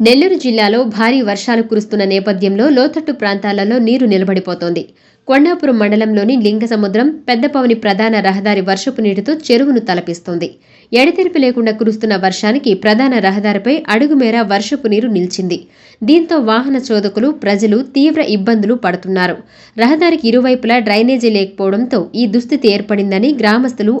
నెల్లూరు జిల్లాలో భారీ వర్షాలు కురుస్తున్న నేపథ్యంలో లోతట్టు ప్రాంతాలలో నీరు నిలబడిపోతోంది. కొండాపురం మండలంలోని లింగసముద్రం పెద్దపవని ప్రధాన రహదారి వర్షపు నీటితో చెరువును తలపిస్తోంది. ఎడతెరిపి లేకుండా కురుస్తున్న వర్షానికి ప్రధాన రహదారిపై అడుగుమేర వర్షపు నీరు నిలిచింది. దీంతో వాహన చోదకులు ప్రజలు తీవ్ర ఇబ్బందులు పడుతున్నారు. రహదారికి ఇరువైపులా డ్రైనేజీ లేకపోవడంతో ఈ దుస్థితి ఏర్పడిందని గ్రామస్తులు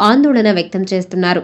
ఆందోళన వ్యక్తం చేస్తున్నారు.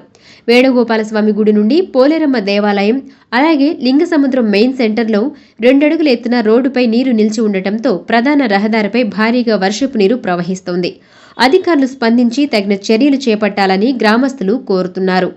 వేణుగోపాలస్వామి గుడి నుండి పోలేరమ్మ దేవాలయం అలాగే లింగసముద్రం మెయిన్ సెంటర్లో రెండడుగుల ఎత్తున రోడ్డుపై నీరు నిలిచి ఉండటంతో ప్రధాన రహదారిపై భారీగా వర్షపు నీరు ప్రవహిస్తోంది అధికారులు స్పందించి తగిన చర్యలు చేపట్టాలని గ్రామస్తులు కోరుతున్నారు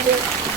Thank you.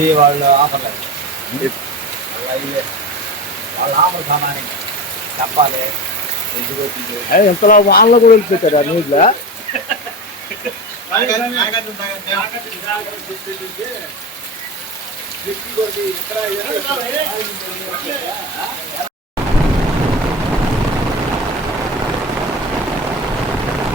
అది వాళ్ళు ఆఫర్లు. వాళ్ళ ఆఫర్ సమానంగా చెప్పాలి. ఎంతలా వాళ్ళ కూడా వెళ్ళిపోతారు న్యూస్లో?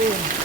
Yeah.